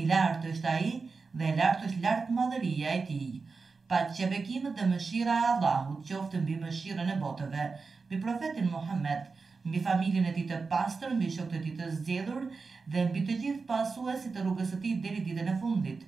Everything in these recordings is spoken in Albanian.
I lartë është Ai dhe e lartë është lartë madhëria e Tij. Paqja, bekimet dhe mëshira e Allahut qoftë mbi mëshirën e botëve, mbi Profetin Muhammed, mbi familjen e tij të pastër, mbi shokët e tij të zgjedhur dhe mbi të gjithë pasuesit e rrugës së tij deri ditën e fundit.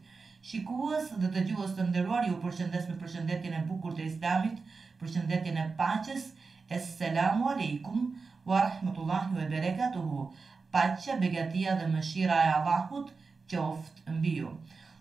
Shikues dhe dëgjues të nderuar ju përshëndes me përshëndetjen e bukur të Islamit, përshëndetjen e paqes, Es-Selamu Alejkum Wa Rahmetullahi Wa Berekatuhu, Paqja, begatia dhe mëshira e Allahut qoftë mbi ju.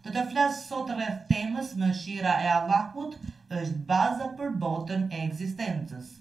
Do të flas sot rreth temës Mëshira e Allahut është baza për botën e ekzistencës.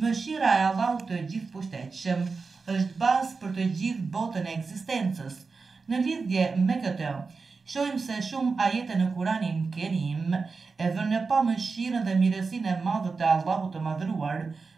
Mëshira e Allahut të Gjithëpushtetshëm është bazë për të gjithë botën e ekzistencës. Në lidhje me këtë, shohim se shumë ajete në Kuranin Kerim e vënë në pah mëshirën dhe mirësinë e madhe të Allahut të Madhëruar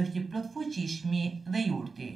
është i plotfuqishmi dhe i urti.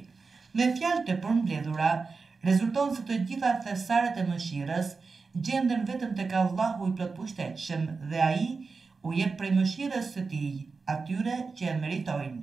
Me fjalë të përmbledhura, rezulton se të gjitha thesaret e mëshirës gjenden vetëm tek Allahu i Plotpushtetshëm dhe Ai u jep prej mëshirës së Tij atyre që e meritojnë.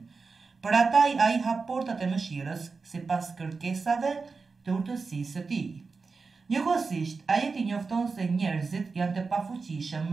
Për ata Ai hap portat e mëshirës sipas kërkesave të urtësisë së Tij. Njëkohësisht, ajeti njofton se njerëzit janë të pafuqishëm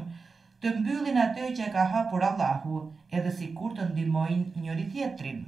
të mbyllin atë që e ka hapur Allahu, edhe sikur të ndihmojnë njëri-tjetrin.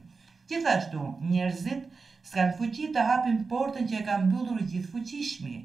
Gjithashtu, njerëzit s'kanë fuqi të hapin portën që e ka mbyllur i Gjithëfuqishmi.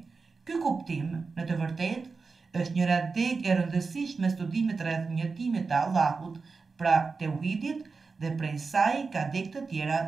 Ky kuptim, në të vërtetë, është njëra degë e rëndësishme e studimit rreth njëtimit të Allahut pra teuhidit dhe prej saj ka degë të tjera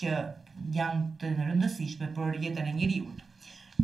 që janë të rëndësishme për jetën e njeriut.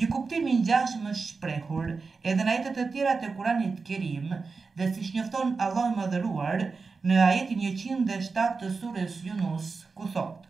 Një kuptim i ngjashëm është shprehur edhe në ajete të tjera të Kuranit Kerim dhe siç njofton Allahu i Madhëruar në ajetin njëqind e shtatë të Sures Junus, ku thotë,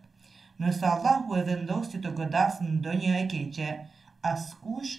Nëse Allahu e vendos të të godasë ndonjë e keqe, askush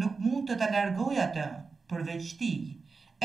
nuk mund të ta largojë atë, përveç Tij,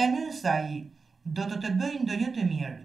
e nëse Ai do të të bëjë ndonjë të mirë,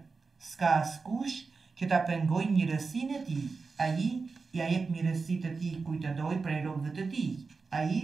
s'ka askush që ta pengojë mirësinë e tij. Ai ia jep mirësitë e tij kujt të dojë prej robëve të tij. Ai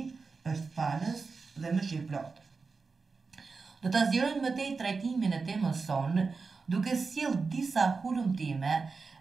është falës dhe mëshirëplotë. Do ta zgjerojmë më tej trajtimin e temës sonë duke sjellë disa hulumtime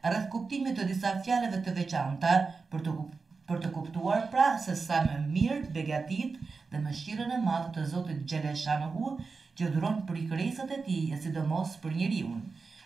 rreth kuptimit të disa fjalëve të veçanta për të për të kuptuar pra se sa më mirë begatitë dhe mëshirën e madhe të Zotit xheleshanuhu që dhuron për krijesat e tij e sidomos për njeriun.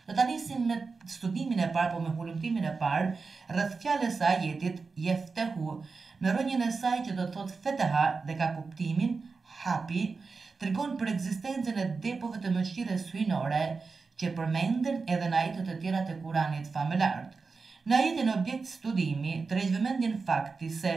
Do ta nisim me studimin e parë po me hulumtimin e parë rreth fjalës së ajetit Yeftehu në rrënjën e saj që do të thotë feteha dhe ka kuptimin hapi, tregon për ekzistencën e depove të mëshirës hyjnore që përmenden edhe në ajetet e tjera të Kuranit famëlartë. Në ajetin objekt studimi, tërheq vëmendjen fakti se,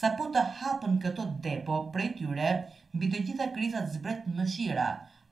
sapo të hapën këto depo, prej tyre, mbi të gjitha krizat zbret mëshira,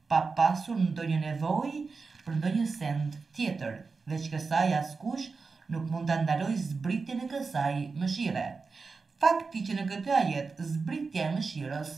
pa pasur ndonjë nevojë për ndonjë send tjetër, veç kësaj askush nuk mund ta ndalojë zbritjen e kësaj mëshire. Fakti që në këtë ajet zbritja e mëshirës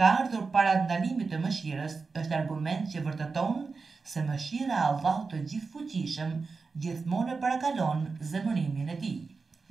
ka ardhur para ndalimit të mëshirës është argument që vërteton se mëshira e Allahut të Gjithëfuqishëm gjithmonë e parakalon zemërimin e Tij.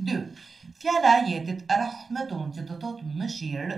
Dy, Fjala e ajetit rahmetun që do të thotë mëshirë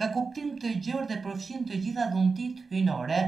ka kuptim të gjerë dhe përfshin të gjitha dhuntitë hyjnore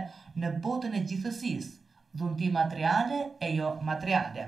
në botën e gjithësisë, Dhunti materiale e jo materiale.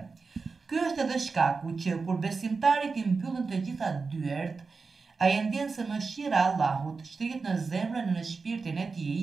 Ky është edhe shkaku që kur besimtarit i mbyllen të gjitha dyert, ai e ndjen se mëshira e Allahut shtrihet në zemrën e në shpirtin e tij,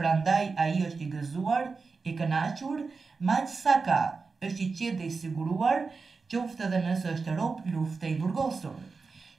prandaj ai është i gëzuar, i kënaqur, me aq sa ka, është i qetë dhe i siguruar, qoftë edhe nëse është rob lufte i burgosur.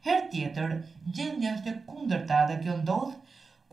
Herë tjetër, gjendja është e kundërta dhe kjo ndodh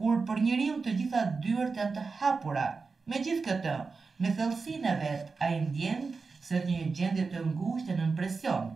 kur për njeriun të gjitha dyert janë të hapura, Megjithëkëtë, në thellësinë e vet ai ndjen se është në një gjendje të ngushtë e nën presion.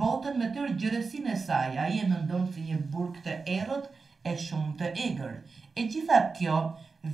Botën me tërë gjerësinë e saj ai e mendon si një burg të errët e shumë të egër. E gjitha kjo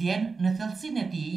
vjen në thellësinë e tij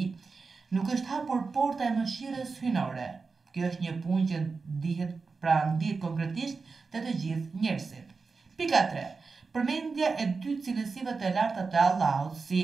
nuk është hapur porta e mëshirës hyjnore. Kjo është një punë që ndihet pra ndihet konkretisht te të gjithë njerëzit. Pika tre, Përmendja e dy cilësive të larta të Allahut si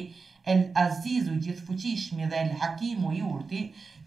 El Azizu i Gjithëfuqishmi dhe El Hakimu i Urti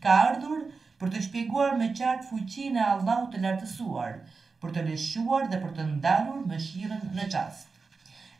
ka ardhur për të shpjeguar më qartë fuqinë e Allahut të Lartësuar për të lëshuar dhe për të ndalur mëshirën në çast.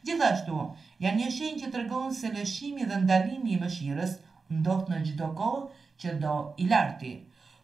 Gjithashtu, janë një shenjë që tregon se lëshimi dhe ndalimi i mëshirës ndodh në çdo kohë që do i Larti.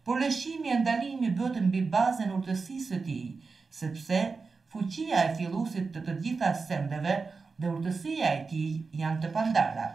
Por lëshimi e ndalimi bëhet mbi bazën e urtësisë së Tij, sepse Fuqia e filluesit të të gjitha sendeve dhe urtësia e tij janë të pandara.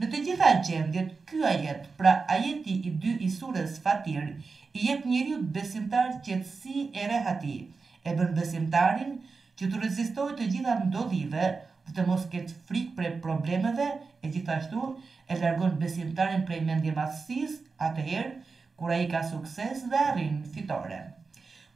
Në të gjitha gjendjet, ky ajet, pra ajeti i dy i sures Fatir, i jep njeriut besimtar qetësi e rehati, e bën besimtarin që t'u rezistojë të gjitha ndodhive dhe të mos ketë frikë prej problemeve e gjithashtu e largon besimtarin prej mendjemadhësisë, atëherë kur ai ka sukses dhe arrin fitore.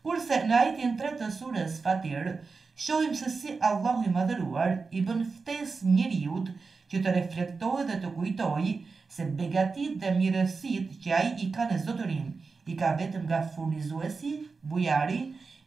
Kurse në ajetin tre të Sures Fatir, shohim se si Allahu i Madhëruar i bën ftesë njeriut që të reflektojë dhe të kujtojë se begatitë dhe mirësitë që ai i ka në zotërim i ka vetëm nga Furnizuesi, Bujari,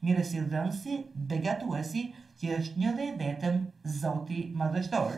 Mirësidhënësi, Begatuesi, që është një dhe i vetëm Zoti Madhështor.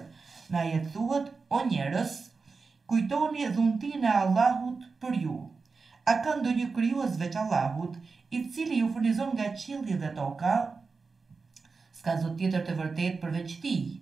Në ajet thuhet, O njerëz! Kujtoni dhuntinë e Allahut për ju. A ka ndonjë krijues veç Allahut, i Cili ju furnizon nga qielli dhe toka? S'ka zot tjetër të vërtetë përveç Tij.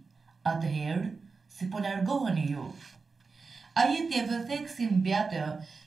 Atëherë, si po largoheni ju? Ajeti e vë theksin mbi atë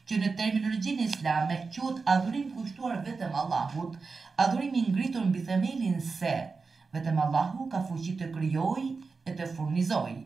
që në terminologjinë islame quhet adhurim kushtuar vetëm Allahut, adhurim i ngritur mbi themelin se, Vetëm Allahu ka fuqi të krijojë e të furnizojë.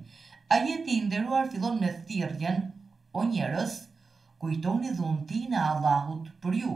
Ajeti i nderuar fillon me thirrjen, O njerëz, kujtoni dhuntinë e Allahut për ju.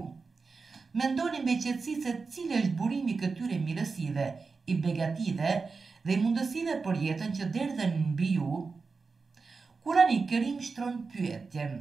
Mendoni me qetësi se cili është burimi i këtyre mirësive, i begative dhe i mundësive për jetën që derdhen mbi ju? Kurani Kerim shtron pyetjen,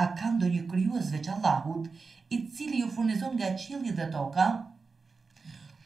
A ka ndonjë krijues veç Allahut, i cili ju furnizon nga qielli dhe toka?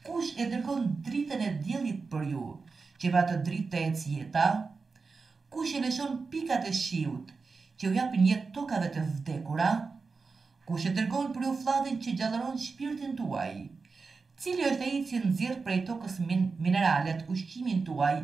Kush e dërgon dritën e diellit për ju, që me atë dritë të ecë jeta? Kush i lëshon pikat e shiut, që u japin jetë tokave të vdekura? Kush e dërgon për ju flladin që gjallëron shpirtin tuaj? Cili është ai që nxjerr prej tokës mineralet, ushqimin tuaj,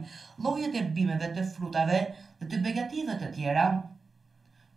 llojet e bimëve, të frutave dhe të begative të tjera?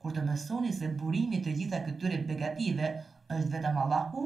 Kur të mësoni se burimi i të gjitha këtyre begative është vetëm Allahu,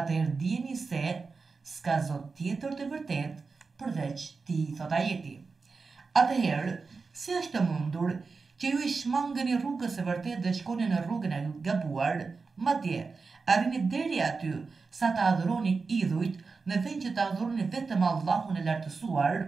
atëherë dijeni se s'ka zot tjetër të vërtetë përveç Tij, thotë ajeti. Atëherë, si është e mundur që ju i shmangeni rrugës së vërtetë dhe shkoni në rrugën e gabuar, madje arrini deri aty sa të adhuroni idhujt në vend që të adhuroni vetëm Allahun e Lartësuar?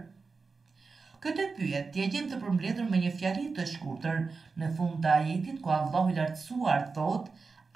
Këtë pyetje e gjejmë të përmbledhur me një fjali të shkurtër në fund të ajetit ku Allahu i Lartësuar thotë,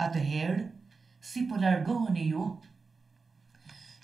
Atëherë, si po largoheni ju?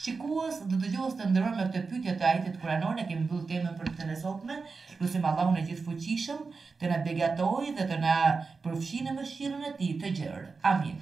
Shikues dhe dëgjues të nderuar me këtë pyetje të ajetit kuranor e kemi mbyllë temën për ditën e sotme. Lusim Allahun e Gjithëfuqishëm të na begatojë dhe të na përfshijë në mëshirën e Tij të gjerë. Amin.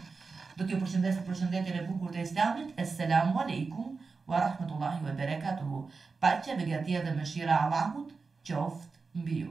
Do t'ju përshëndes me përshëndetjen e bukur të Islamit, Es-selamu alejkum. Wa rahmetullahi wa berekatuhu Paqja, begatia dhe mëshira e Allahut qoftë mbi ju.